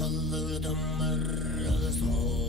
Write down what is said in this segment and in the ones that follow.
Sallı the sol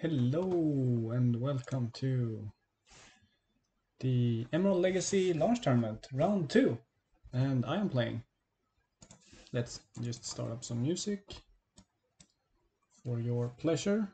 Hello and welcome to the Emerald Legacy launch tournament, round two. And I am playing. Let's just start up some music for your pleasure.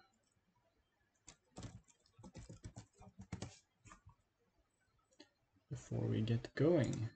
Before we get going.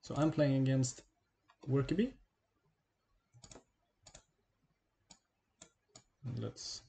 So I'm playing against Workabee. Let's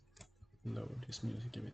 lower this music a bit.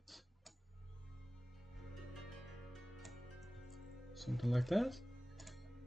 Something like that.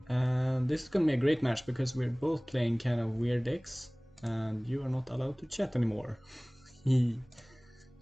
And this is gonna be a great match because we're both playing kind of weird decks and you are not allowed to chat anymore.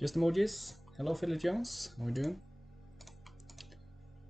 Just emojis. Hello Philip Jones, how are you doing?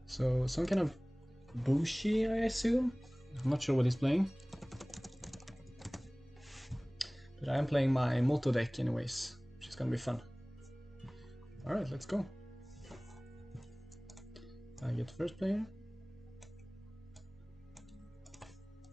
So some kind of Bushi I assume? I'm not sure what he's playing. But I am playing my Moto deck anyways, gonna be fun. Alright, let's go. I get first player.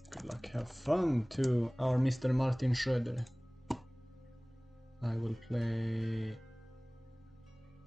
Good luck, have fun to our Mr. Martin Schröder. I will play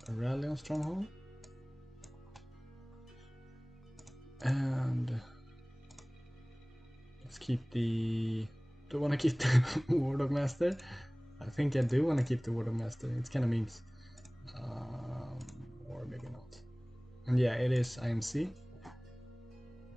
a rally on Stronghold. And let's keep the do I want to keep the Wardog Master? I think I do want to keep the Wardog Master. It's kind of means. Um, or maybe not. And yeah, it is IMC.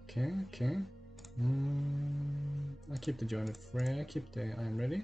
Okay, okay. Mm, I keep the Joined Fray, I keep the I am ready.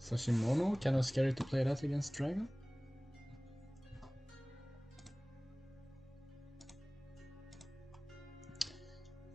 Sashimono, kind of scary to play that against Dragon.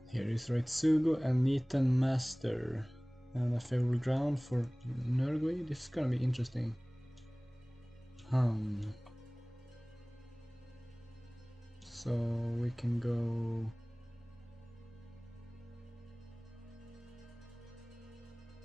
Here is Raitsugu and Niten Master. And a favorable ground for Nurgui. This is gonna be interesting. Um. So we can go.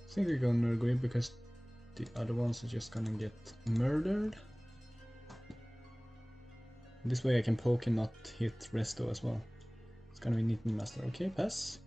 I think we go Nurgui because the other ones are just gonna get murdered. This way I can poke and not hit Resto as well. It's gonna be Niten Master. Okay, pass.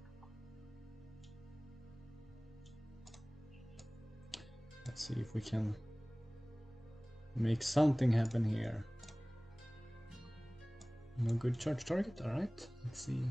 Let's see if we can make something happen here. No good charge target, alright. Let's see.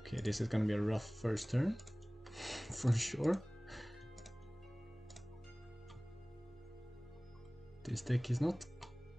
Okay, this is gonna be a rough first turn. For sure. This deck is not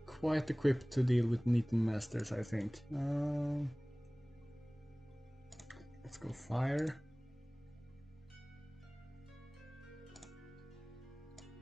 quite equipped to deal with Niten Masters, I think. Um, let's go fire.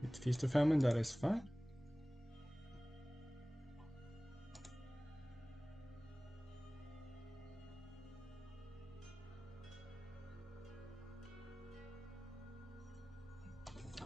With Feast or Famine, that is fine.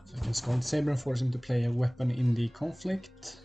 So I can Scald Saber and force him to play a weapon in the conflict.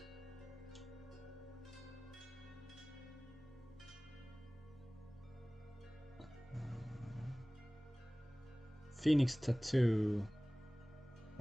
Phoenix Tattoo.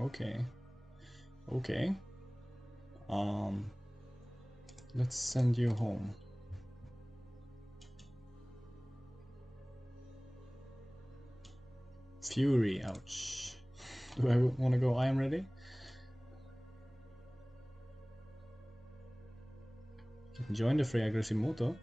Okay. Okay. Um let's send you home. Fury, ouch. Do I want to go I am ready? Join the free aggressive moto.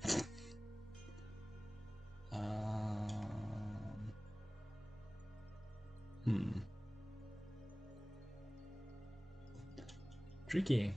um, Tricky.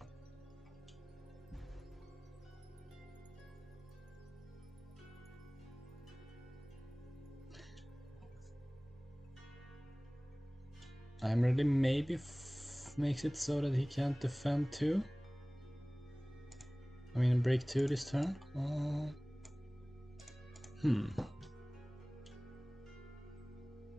I'm ready maybe makes it so that he can't defend too. I mean break two this turn. Uh, hmm.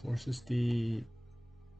Forces the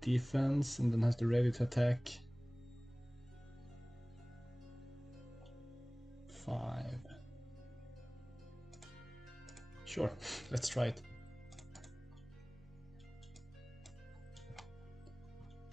defense and then has the ready to attack. Five. Sure, let's try it.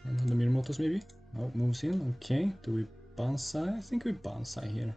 And the Mirumotos maybe? Oh, moves in, okay. Do we banzai? I think we banzai here.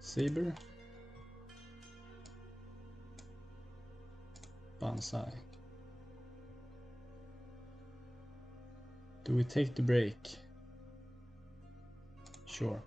Saber. Banzai. Do we take the break? Sure.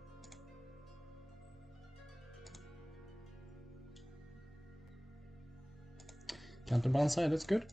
Counter banzai, that's good.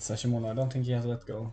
Sashimono, I don't think he has let go.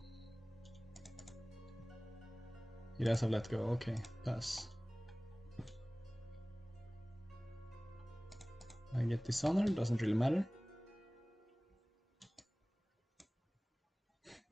He does have let go, okay, pass. I get dishonor, doesn't really matter.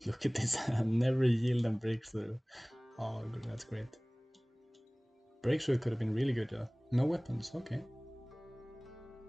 Look at this, never yield and breakthrough. Oh, that's great. Breakthrough could have been really good. No weapons, okay.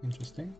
Interesting.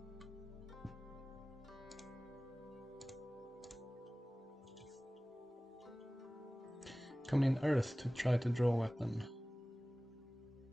Coming in earth to try to draw weapon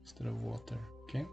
instead of water. Okay.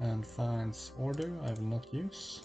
And finds order I will not use.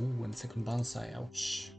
Ooh, and second banzai, ouch.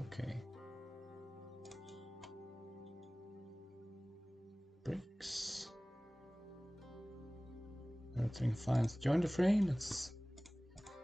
Okay. Bricks. Everything finds join the fray, that's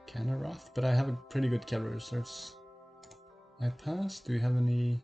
Kinda rough, but I have a pretty good cavalry reserves. I pass. Do you have any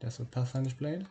Desert Pathfinder's Blade?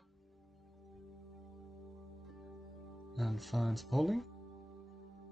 And finds polling?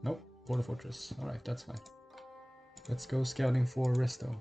Nope, Border Fortress. Alright, that's fine. Let's go scouting for Resto.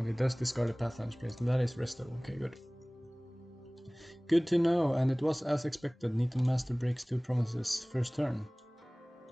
Okay, does discard a Pathfinder's Blade. That is Resto. Okay, good. Good to know, and it was as expected. Niten Master breaks two promises first turn.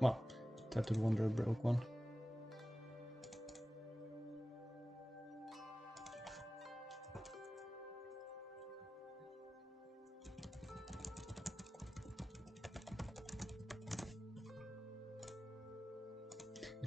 Well, Tattooed Wanderer broke one.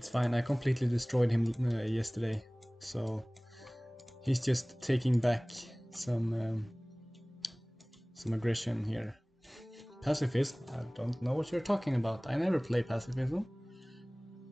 It's fine, I completely destroyed him uh, yesterday, so he's just taking back some um, some aggression here. Pacifist? I don't know what you're talking about. I never play pacifism.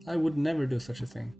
I would never do such a thing.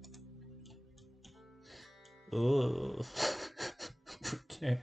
Oh. okay.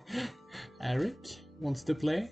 Eric wants to play.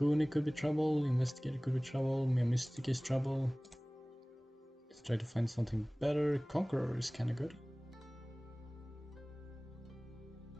Um, could be trouble, Investigator could be trouble, Miya Mystic is trouble. Let's try to find something better. Conqueror is kind of good.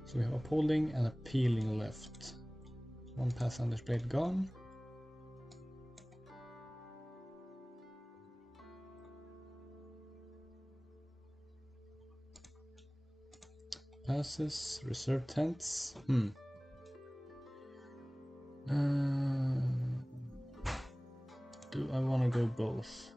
So we have upholding and appealing left. One pass Anders blade gone. Passes, reserve tents. Hmm. Uh, do I want to go both?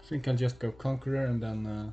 I think I'll just go Conqueror and then uh,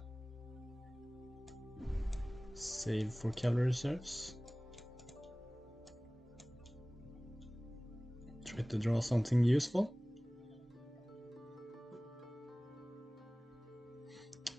save for cavalry reserves. Try to draw something useful.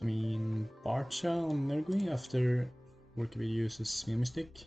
I mean, Barcha on Nergui after Workaby uses Mystic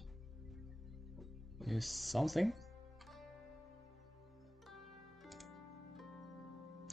is something.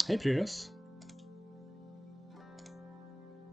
Hey Prius.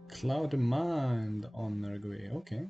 Cloud Mind on Nergui, okay.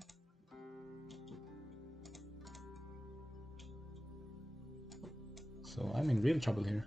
So I'm in real trouble here.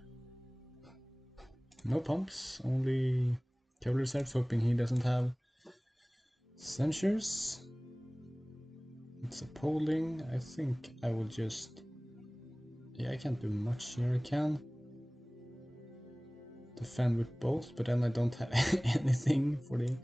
No pumps, only cavalry reserves, hoping he doesn't have censures. It's a polling. I think I will just... Yeah, I can't do much here. I can defend with both, but then I don't have anything for the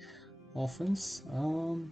offense. Um,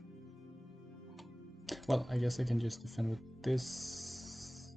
well, I guess I can just defend with this.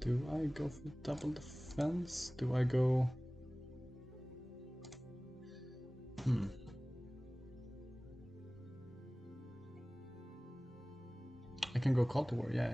Do I go for double defense? Do I go... Hmm. I can go call to war, yeah.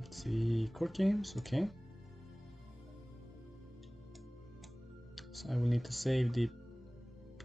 Let's see, court games, okay. So I will need to save the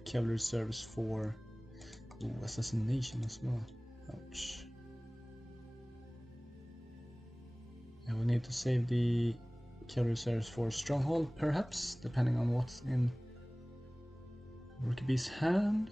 cavalry service for ooh, assassination as well. Ouch. I will need to save the service for stronghold, perhaps, depending on what's in Rookabee's hand.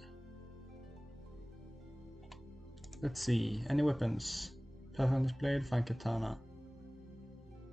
Let's see, any weapons? Pathfinder's Blade, Fine Katana.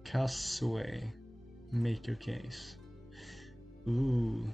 Kasue. Make your case. Ooh.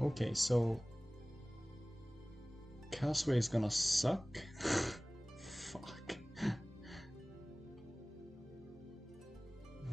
Okay, so Casway is gonna suck. Fuck.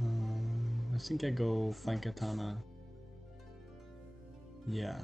Um, I think I go Fine Katana. Yeah.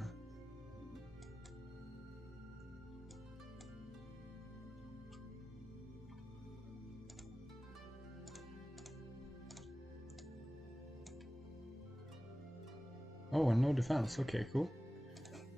Oh, and no defense. Okay, cool.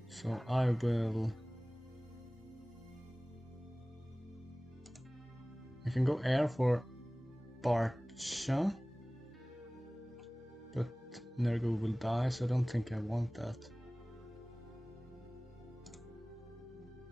So I will... I can go air for Barcha. But Nergui will die, so I don't think I want that.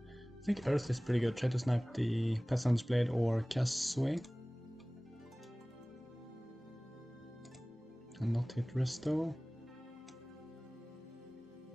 I think Earth is pretty good. Try to snipe the Peasant's Blade or Casway. And not hit Resto.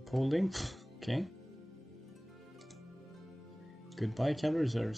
Holding. okay. Goodbye, cavalry.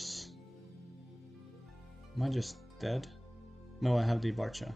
Am I just dead? No, I have the Barcha.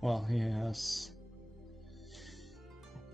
Well, he has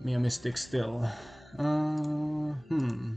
Miya Mystic still. Uh, hmm.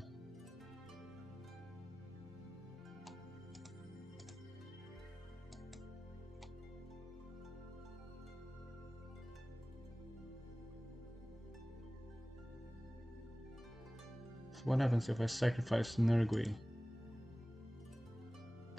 So what happens if I sacrifice Nergui?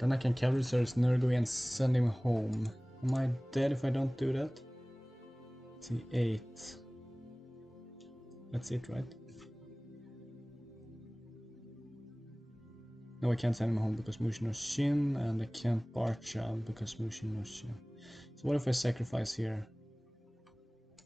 Then I can cavalry search Nergui and send him home. Am I dead if I don't do that? Let's see, 8. That's it, right? No, I can't send him home because Mushin no Shin, and I can't Barcha because Mushin no Shin. So what if I sacrifice here?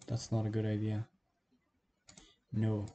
That's not a good idea. No.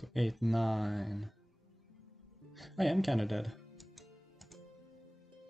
So 8, 9. I am kinda dead.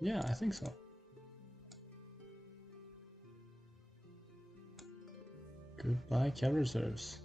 Yeah, I think so. Goodbye, cavalry reserves.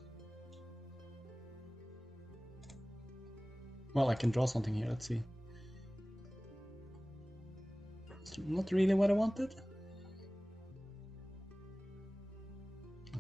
Well, I can draw something here, let's see. It's not really what I wanted.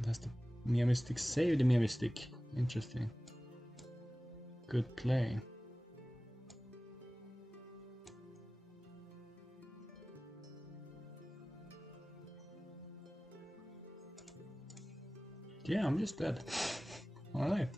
That's the Miya Mystic save the Miya Mystic. Interesting. Good play. Yeah, I'm just dead. Alright.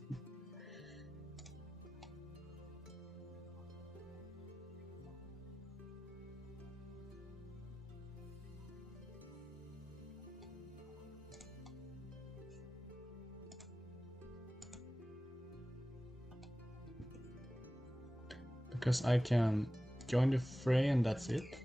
Because I can join the fray and that's it.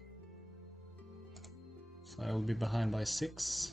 So I will be behind by six.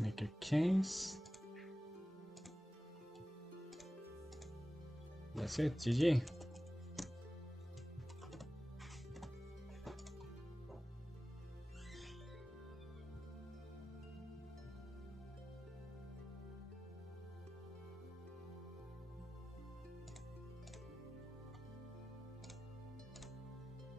Make a case. That's it, GG.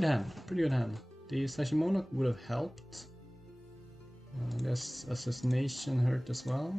Good hand, pretty good hand. The Sashimono would have helped. Uh, this assassination hurt as well.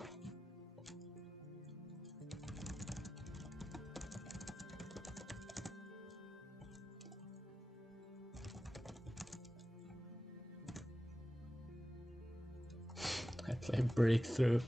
I play breakthrough.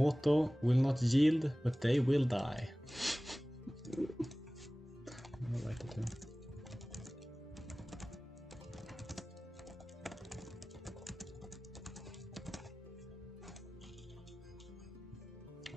Motto will not yield, but they will die.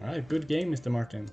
Alright, good game, Mr. Martin.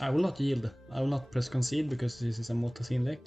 I will not yield. I will not press concede because this is a Motocene deck.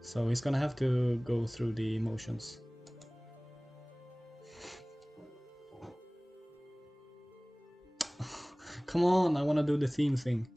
So he's gonna have to go through the motions. Come on, I wanna do the theme thing.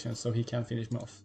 So he can finish me off.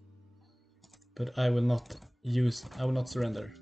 But I will not use, I will not surrender.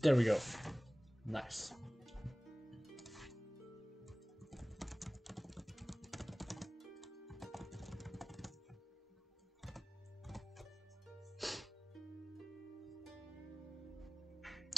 There we go. Nice.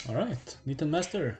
Alright, Niten Master.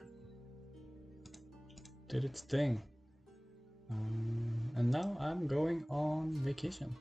Did its thing. Um, going on vacation.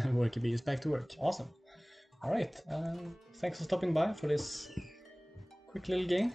Worky Bee is back to work. Awesome. Alright, um, thanks for stopping by for this quick little game.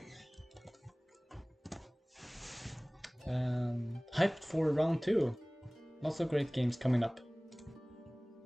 And hyped for round two. Lots of great games coming up.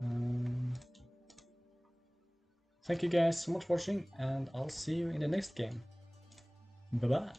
Um, thank you guys so much for watching, and I'll see you in the next game. Bye bye.